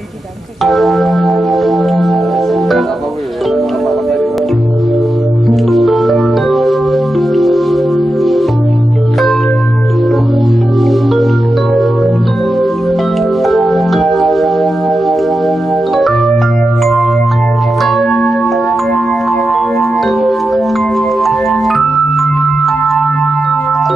könnte ich danke.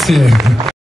Grazie.